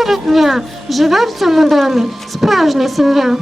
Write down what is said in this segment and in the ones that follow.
всюди рідня, живе в цьому домі справжня сім'я.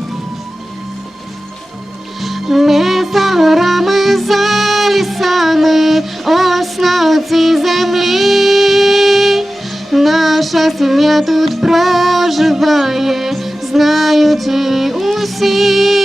Не за горами, за лісами, ось на цій землі. Наша сім'я тут проживає, знають її усі.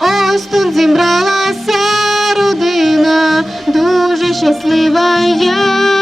Ось тут зібралася родина, дуже щаслива я.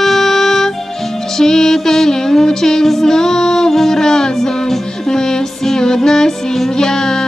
Вчитель учень знову разом, ми всі одна сім'я.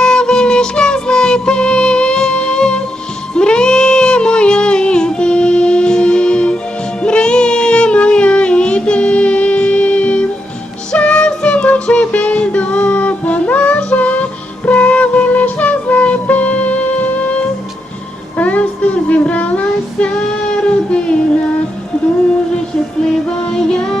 Щаслива я.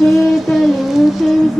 І учень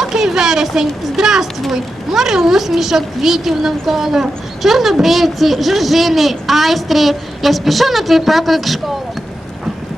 Синьокий вересень, здравствуй, море усмішок, квітів навколо, чорнобривці, жоржини, айстрі, я спішу на твій поклик школу.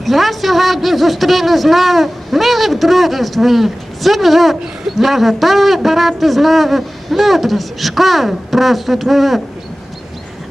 Я сьогодні зустріну знову милих друзів своїх, сім'ю. Я готовий брати знову мудрість, школу просто твою.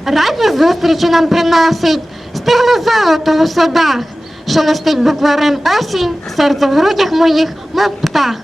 Раді зустрічі нам приносить стигло золото у садах, шелестить букварем осінь, серце в грудях моїх, мов птах.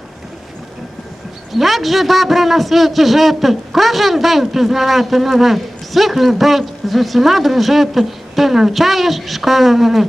Як же добре на світі жити, кожен день пізнавати нове, всіх любить, з усіма дружити, ти навчаєш школу мене.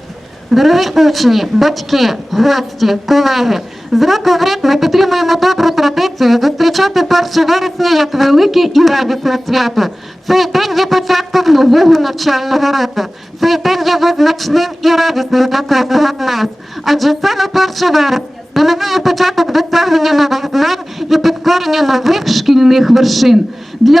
Дорогі учні, батьки, гості, колеги, з року в рік ми підтримуємо добру традицію зустрічати 1 вересня як велике і радісне свято. Цей день є початком нового навчального року. Цей день є визначним і радісним для кожного з нас. Адже саме 1 вересня знаменує початок досягнення нових знань і підкорення нових шкільних вершин. Для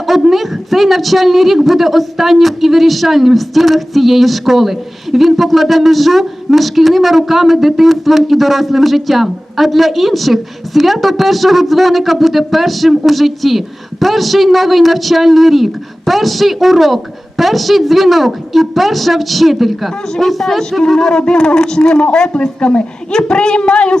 одних цей навчальний рік буде останнім і вирішальним в стінах цієї школи. Він покладе межу між шкільними роками, дитинством і дорослим життям. А для інших свято першого дзвоника буде першим у житті. Перший новий навчальний рік, перший урок, перший дзвінок і перша вчителька. Усе шкільна родина гучними оплесками і приймаю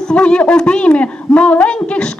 свої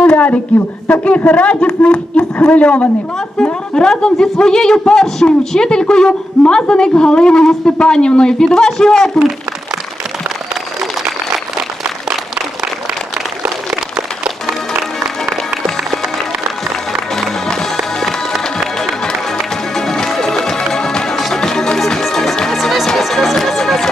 школяриків, таких радісних і схвильованих. Разом зі своєю першою вчителькою Мазаник Галиною Степанівною. Під ваші оплески.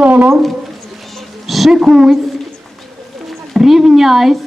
Школо, шикуйсь, рівняйсь,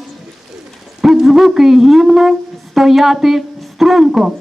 під звуки гімну стояти струнко.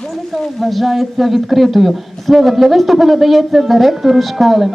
Дзвоника вважається відкритою. Слово для виступу надається директору школи.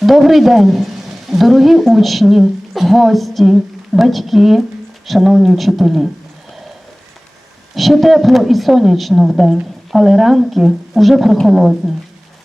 Добрий день, дорогі учні, гості, батьки, шановні вчителі. Ще тепло і сонячно вдень, але ранки уже прохолодні.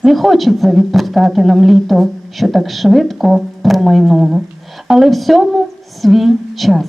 Не хочеться відпускати нам літо, що так швидко промайнуло. Але всьому свій час.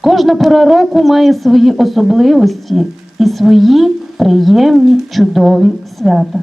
Кожна пора року має свої особливості і свої приємні чудові свята.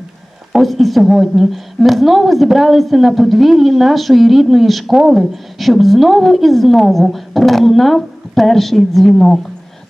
Ось і сьогодні ми знову зібралися на подвір'ї нашої рідної школи, щоб знову і знову пролунав перший дзвінок.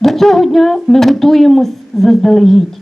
До цього дня ми готуємось заздалегідь,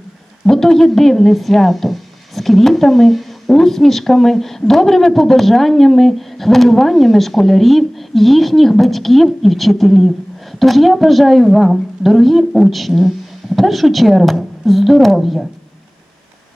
бо то є дивне свято з квітами, усмішками, добрими побажаннями, хвилюваннями школярів, їхніх батьків і вчителів. Тож я бажаю вам, дорогі учні, в першу чергу здоров'я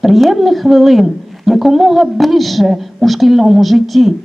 приємних хвилин якомога більше у шкільному житті,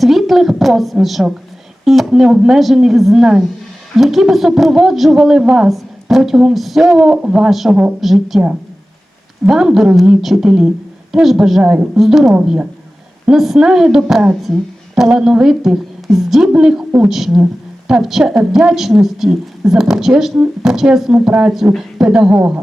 світлих посмішок і необмежених знань, які би супроводжували вас протягом всього вашого життя. Вам, дорогі вчителі, теж бажаю здоров'я, наснаги до праці, талановитих, здібних учнів та вдячності за почесну, почесну працю педагога.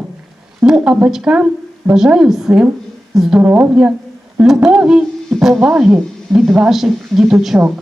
Ну а батькам бажаю сил, здоров'я, любові і поваги від ваших діточок.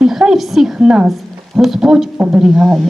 І хай всіх нас Господь оберігає.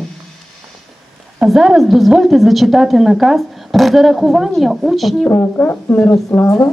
А зараз дозвольте зачитати наказ про зарахування учнів Рока Мирослава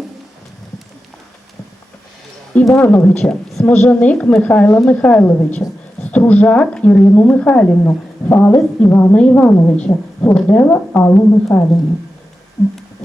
Івановича, Сможаник Михайла Михайловича, Стружак Ірину Михайлівну, Фалес Івана Івановича, Фурдела Аллу Михайлівну.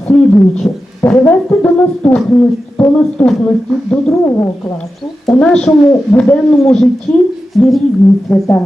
Слідуючи, перевести до наступності, по наступності до другого класу у нашому буденному житті є різні свята,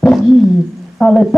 події, але 1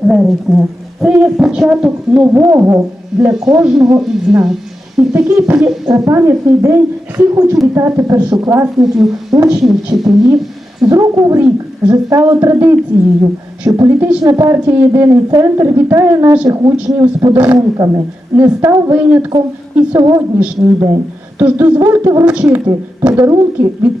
вересня це як початок нового для кожного із нас. І в такий е, пам'ятний день всі хочу вітати першокласників, учнів, вчителів. З року в рік вже стало традицією, що політична партія Єдиний центр вітає наших учнів з подарунками. Не став винятком і сьогоднішній день. Тож дозвольте вручити подарунки від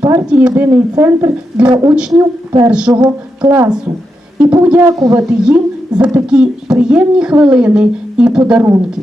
партії Єдиний центр для учнів першого класу і подякувати їм за такі приємні хвилини і подарунки.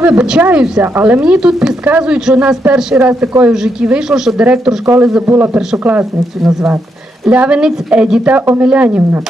Вибачаюся, але мені тут підказують, що у нас перший раз такое в житті вийшло, що директор школи забула першокласницю назвати. Лявенець Едіта Омелянівна.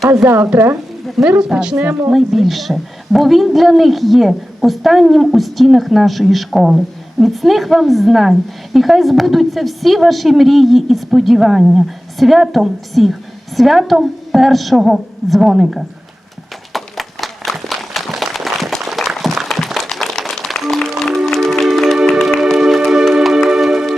А завтра ми розпочнемо найбільше, бо він для них є останнім у стінах нашої школи. Міцних вам знань, і хай збудуться всі ваші мрії і сподівання. Святом всіх, святом першого дзвоника.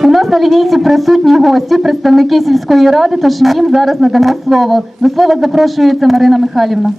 У нас на лінійці присутні гості, представники сільської ради, тож їм зараз надамо слово. До слова запрошується Марина Михайлівна.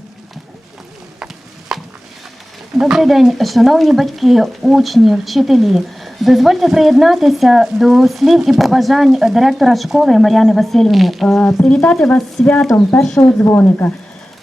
Добрий день, шановні батьки, учні, вчителі. Дозвольте приєднатися до слів і побажань директора школи Мар'яни Васильівни, Е, привітати вас святом першого дзвоника,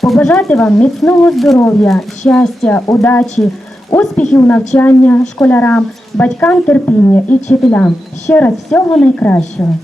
побажати вам міцного здоров'я, щастя, удачі, успіхів навчання школярам, батькам терпіння і вчителям. Ще раз всього найкращого.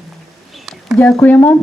Дякуємо.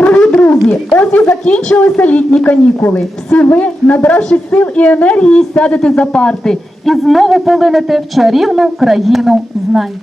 Дорогі друзі, ось і закінчилися літні канікули. Всі ви, набравши сил і енергії, сядете за парти і знову полинете в чарівну країну знань.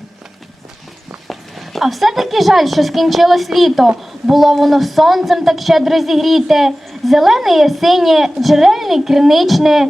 А все-таки жаль, що скінчилось літо. Було воно сонцем так щедро зігріте, зелене ясинє, джерельне, криничне,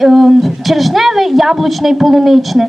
ем, черешневе, яблучне й полуничне.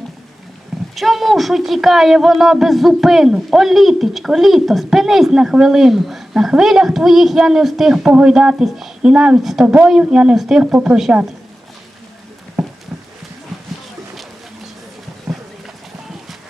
Чому ж утікає воно без зупину? О, літечко, літо, спинись на хвилину. На хвилях твоїх я не встиг погойдатись, і навіть з тобою я не встиг попрощатись.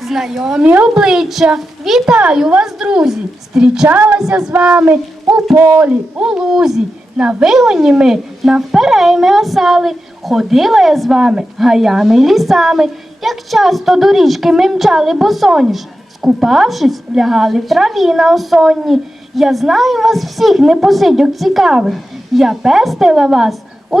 Знайомі обличчя, вітаю вас, друзі! Зустрічалася з вами у полі, у лузі. На вигоні ми навперейми осали. Ходила я з вами гаями й лісами, як часто до річки ми мчали босоніж. Скупавшись, лягали в траві на осонні. Я знаю вас всіх непосидьок цікавих. Я пестила вас у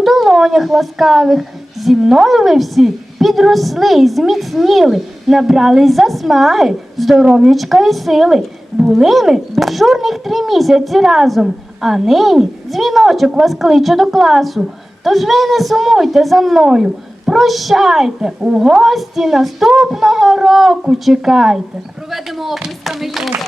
долонях ласкавих. Зі мною ви всі підросли зміцніли, набрались засмаги, здоров'ячка і сили. Були ми безжурних три місяці разом, а нині дзвіночок вас кличе до класу. Тож ви не сумуйте за мною. Прощайте, у гості наступного року чекайте. Проведемо оплесками літа.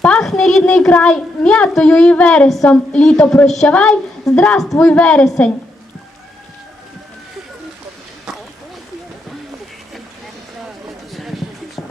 Пахне рідний край м'ятою і вересом. Літо прощавай, здравствуй, вересень.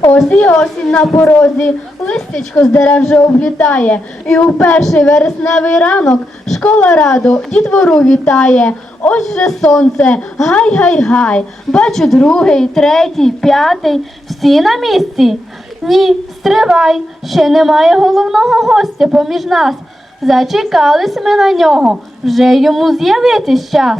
Ось і осінь на порозі, листячко з дерев вже облітає, і у перший вересневий ранок школа раду дітвору вітає. Ось вже сонце, гай, гай, гай. Бачу другий, третій, п'ятий, всі на місці. Ні, стривай, ще немає головного гостя поміж нас. Зачекались ми на нього, вже йому з'явитись час.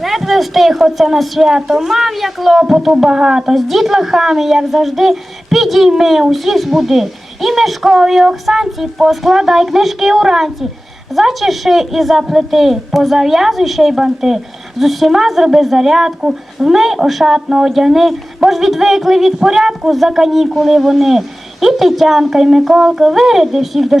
Ледве встиг оце на свято, мав я клопоту багато, з дітлахами, як завжди, підійми, усіх збуди. І Мишкові Оксанці поскладай книжки уранці, зачеши і заплети, позав'язуй ще й банти. З усіма зроби зарядку, вмий ошатно одягни, бо ж відвикли від порядку за канікули вони. І Тетянка, і Миколка виряди всіх до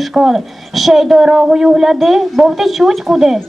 школи, ще й дорогою гляди, бо втечуть куди.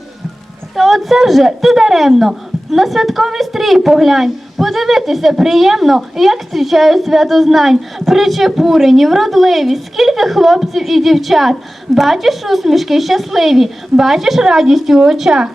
Та оце вже ти даремно. На святковий стрій поглянь. Подивитися приємно, як зустрічають свято знань. Причепурені, вродливі, скільки хлопців і дівчат. Бачиш усмішки щасливі, бачиш радість у очах.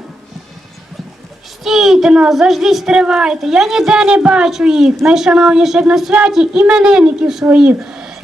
Стійте нас, завжди стривайте, я ніде не бачу їх, найшановніших на святі іменинників своїх.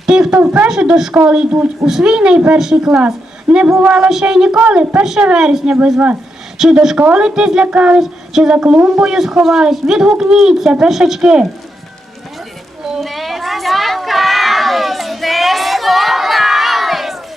Тих, хто вперше до школи йдуть у свій найперший клас. Не бувало ще й ніколи, перше вересня без вас. Чи до школи ти злякались, чи за клумбою сховались? Відгукніться, першачки.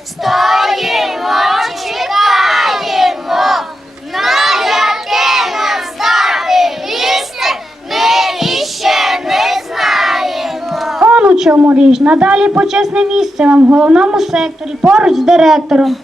Стоїмо, чекаємо, на яке нам стати місце, ми іще не знаємо. Он у чому річ. Надалі почесне місце вам в головному секторі, поруч з директором.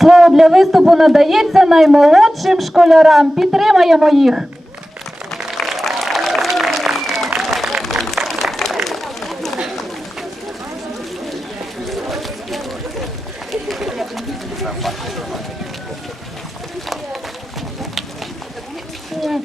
Слово для виступу надається наймолодшим школярам. Підтримаємо їх.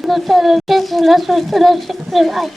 Ну, це чесно, нас устрашить тривай.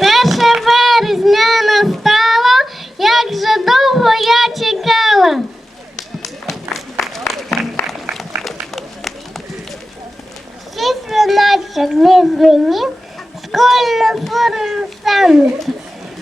Перше березня настало, як же довго я чекала. Всі свиночок не звенів, школьну форму самки.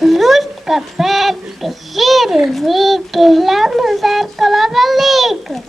Зустка, печка, щирі віки, гляну зеркало велике.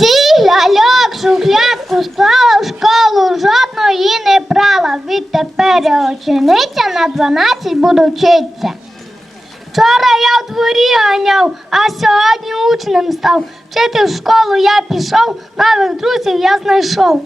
Всі ляльок шухлядку склала в школу, жодної не брала. Відтепер я учениця на 12 буду вчитися. Вчора я в дворі ганяв, а сьогодні учнем став. Вчити в школу я пішов, нових друзів я знайшов.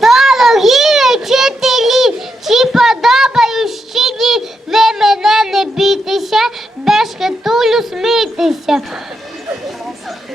Дорогі вчителі, чи подобаюсь, чи ні, ви мене не бійтеся, без хитулю смійтеся.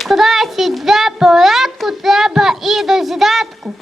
Красіть для порядку треба і до зрядку.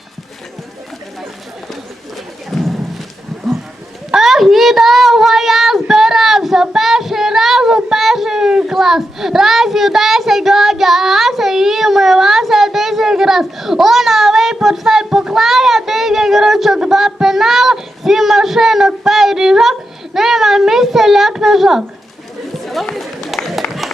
Ах, недовго я збирався, перший раз у перший клас, разів десять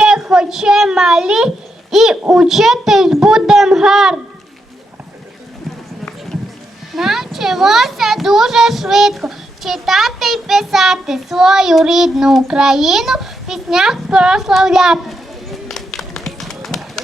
іще хоче малі і учитись будем гарно. Навчимося дуже швидко читати і писати свою рідну Україну піснях прославляти.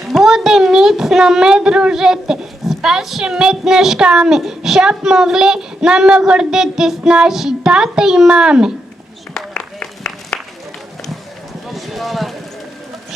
Будемо міцно ми дружити з першими книжками, щоб могли нами гордитись наші тата і мами.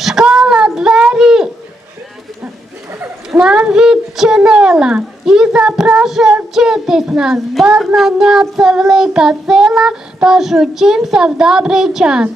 Школа двері нам відчинила і запрошує вчитись нас, бо знання це велика сила, тож учимося в добрий час.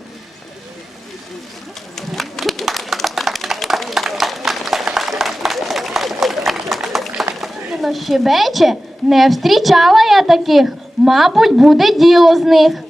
щебече, не встрічала я таких, мабуть, буде діло з них.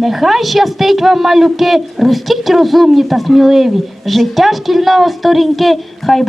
Нехай щастить вам, малюки, ростіть розумні та сміливі, життя шкільного сторінки, хай буде.